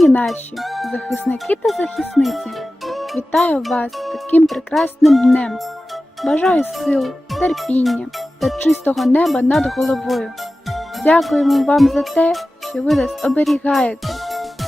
Шановні наші захисники та захисниці, вітаю вас таким прекрасним днем. Бажаю сил, терпіння та чистого неба над головою. Дякуємо вам за те, що ви нас оберігаєте.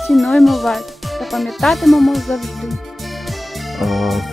Цінуємо вас та пам'ятатимемо завжди.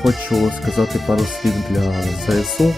Хочу сказати пару слів для ЗСУ.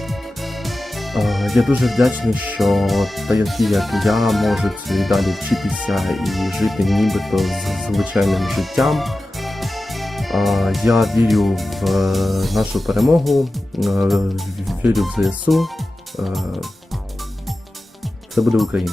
Е, Я дуже вдячний, що такі, як я, можуть і далі вчитися і жити нібито з звичайним життям. Е, Я вірю в е, нашу перемогу, вірю в ЗСУ. Це буде Україна.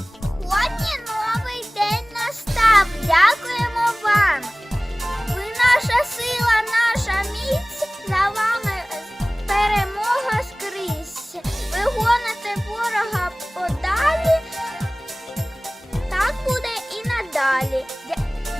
І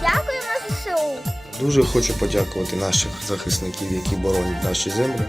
Дякуємо ЗСУ. Дуже хочу подякувати наших захисників, які боронять наші землі,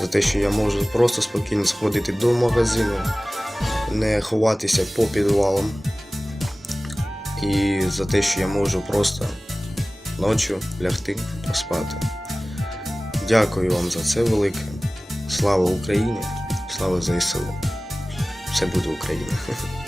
за те, що я можу просто спокійно сходити до магазину, не ховатися по підвалам. І за те, що я можу просто ночі лягти поспати. Дякую вам за це велике. Слава Україні! Слава ЗСУ! Все буде Україна!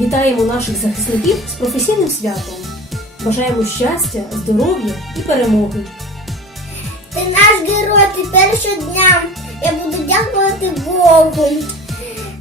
Вітаємо наших захисників з професійним святом. Бажаємо щастя, здоров'я і перемоги. Ти наш герой тепер щодня. Я буду дякувати Богу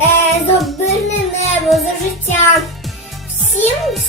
е, за мирне небо, за життя. Всім,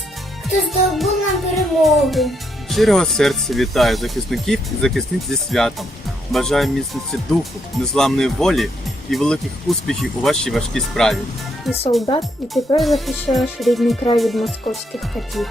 хто здобув нам перемогу. Щирого серця вітаю захисників і захисниць зі святом. Бажаю міцності духу, незламної волі і великих успіхів у вашій важкій справі. Ти солдат і тепер захищаєш рідний край від московських хатів.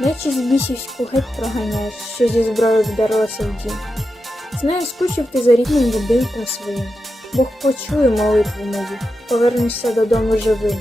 Нечість бісівську геть проганяєш, що зі зброєю вдарилася в дім. Знаю, скучив ти за рідним будинком своїм. Бог почує молитву мою, повернешся додому живим.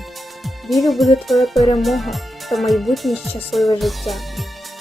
Вірю, буде твоя перемога та майбутнє щасливе життя.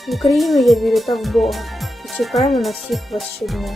В Україну я вірю та в Бога і чекаємо на всіх вас щодня.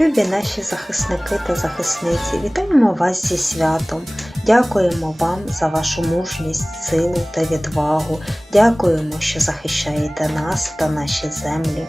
Любі наші захисники та захисниці, вітаємо вас зі святом. Дякуємо вам за вашу мужність, силу та відвагу. Дякуємо, що захищаєте нас та наші землі.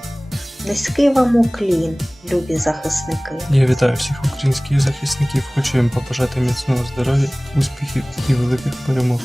Низький вам уклін, любі захисники. Я вітаю всіх українських захисників. Хочу їм побажати міцного здоров'я, успіхів і великих перемог.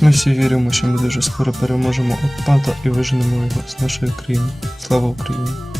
Ми всі віримо, що ми дуже скоро переможемо окупанта і виженемо його з нашої країни. Слава Україні!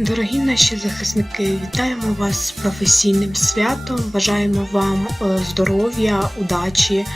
Дорогі наші захисники, вітаємо вас з професійним святом. Бажаємо вам е, здоров'я, удачі,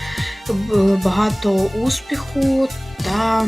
багато успіху та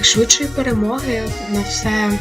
швидшої перемоги на все,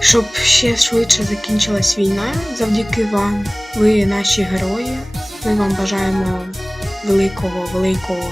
щоб ще швидше закінчилась війна завдяки вам. Ви наші герої. Ми вам бажаємо великого, великого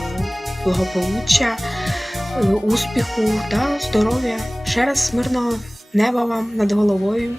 благополуччя, е, успіху та здоров'я. Ще раз мирного неба вам над головою.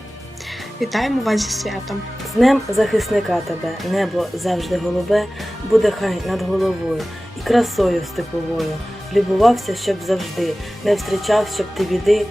Вітаємо вас зі святом! З Днем захисника тебе, небо завжди голубе, буде хай над головою і красою степовою. Любувався, щоб завжди, не встрічав, щоб ти біди,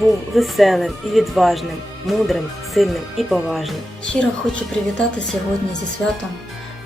був веселим і відважним, мудрим, сильним і поважним. Щиро хочу привітати сьогодні зі святом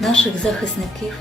наших захисників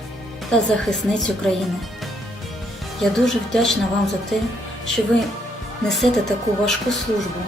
та захисниць України. Я дуже вдячна вам за те, що ви несете таку важку службу,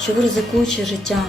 що ви ризикуючи життям,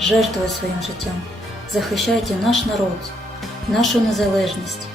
жертвує своїм життям, захищаєте наш народ, нашу незалежність,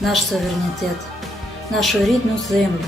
наш суверенітет, нашу рідну землю,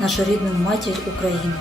нашу рідну матір Україну.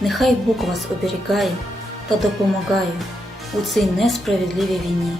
Нехай Бог вас оберігає та допомагає у цій несправедливій війні.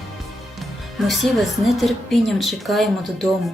Ми всі вас з нетерпінням чекаємо додому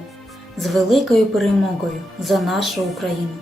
з великою перемогою за нашу Україну.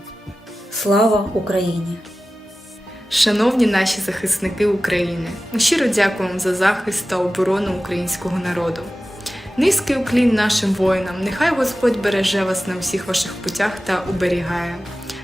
Слава Україні! Шановні наші захисники України, ми щиро дякуємо за захист та оборону українського народу. Низький уклін нашим воїнам, нехай Господь береже вас на всіх ваших путях та уберігає.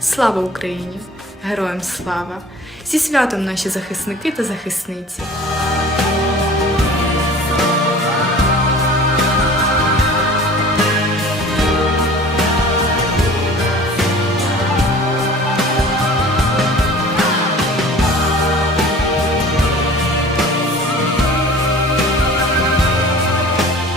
Слава Україні! Героям слава! Зі святом наші захисники та захисниці!